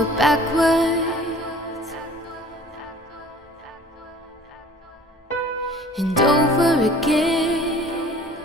go backwards and over again.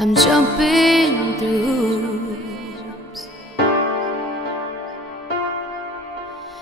I'm jumping through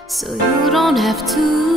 so you don't have to.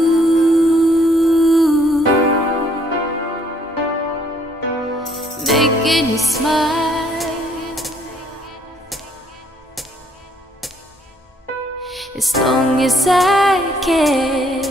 Making you smile as long as I can.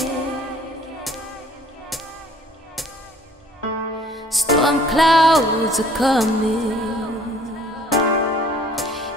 Storm clouds are coming,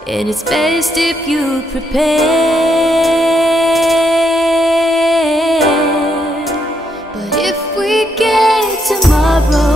and it's best if you prepare. But if we get tomorrow.